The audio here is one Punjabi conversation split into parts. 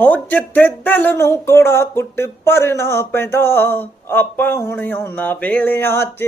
ਹੋ ਜਿੱਥੇ ਦਿਲ ਨੂੰ ਕੋੜਾ ਕੁੱਟ ਭਰਨਾ ਪੈਂਦਾ, ਆਪਾਂ ਹੁਣ ਆਉਣਾ ਵੇਲਿਆਂ 'ਚ।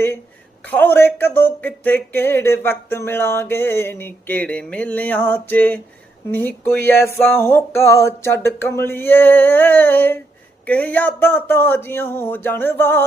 ਖੌਰੇ ਕਦੋਂ ਕਿੱਥੇ ਕਿਹੜੇ ਵਕਤ ਮਿਲਾਂਗੇ, ਨੀ ਕਿਹੜੇ ਮੇਲਿਆਂ 'ਚ। ਨੀ ਕੋਈ ਐਸਾ ਹੋਕਾ ਛੱਡ ਕਮਲੀਏ, ਕਿ ਯਾਦਾਂ ਤਾਜ਼ੀਆਂ ਹੋ ਜਾਣ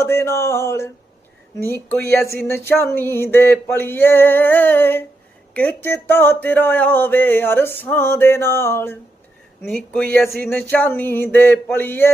ਦੇ ਨਾਲ। ਨੀ ਕੋਈ ਐਸੀ ਨਿਸ਼ਾਨੀ ਦੇ ਪਲੀਏ, ਕਿ ਚੇਤਾ ਤੇਰਾ ਆਵੇ ਅਰਸਾਂ ਦੇ ਨਾਲ। ਨੀ ਕੋਈ ਐਸੀ ਨਿਸ਼ਾਨੀ ਦੇ ਪਲੀਏ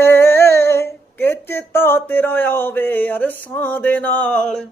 ਕਿ ਚੇਤਾ ਤੇਰਾ ਆਵੇ ਅਰਸਾਂ ਦੇ ਨਾਲ।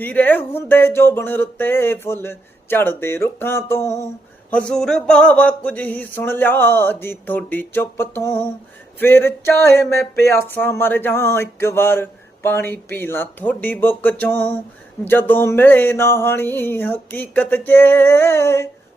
ਹੀਰੇ ਹੁੰਦੇ ਜੋ ਰੁੱਤੇ ਫੁੱਲ ਝੜਦੇ ਰੁੱਖਾਂ ਤੋਂ। ਹਜ਼ੂਰ ਬਾਵਾ ਕੁਝ ਹੀ ਸੁਣ ਲਿਆ ਜੀ ਤੁਹਾਡੀ ਚੁੱਪ ਤੋਂ। ਫਿਰ ਚਾਹੇ ਮੈਂ ਪਿਆਸਾ ਮਰ ਜਾਂ ਇੱਕ ਵਾਰ, ਪਾਣੀ ਪੀ ਲਾਂ ਤੁਹਾਡੀ ਬੁੱਕ ਚੋਂ। ਜਦੋਂ ਮਿਲੇ ਨਾ ਹਣੀ ਹਕੀਕਤ 'ਚ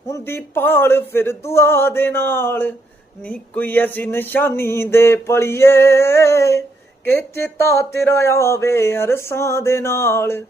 ਹੁੰਦੀ ਪਾਲ ਫਿਰ ਦੁਆ ਦੇ ਨਾਲ। ਨੀ ਕੋਈ ਐਸੀ ਨਿਸ਼ਾਨੀ ਦੇ ਪਲੀਏ ਕਿ ਚੇਤਾ ਤੇਰਾ ਆਵੇ ਅਰਸਾਂ ਦੇ ਨਾਲ।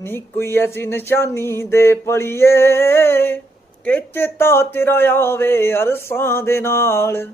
ਨੀ ਕੋਈ ਐਸੀ ਨਿਸ਼ਾਨੀ ਦੇ ਪਲੀਏ ਕਿ ਚੇਤਾ ਤੇਰਾ ਆਵੇ ਅਰਸਾਂ ਦੇ ਨਾਲ।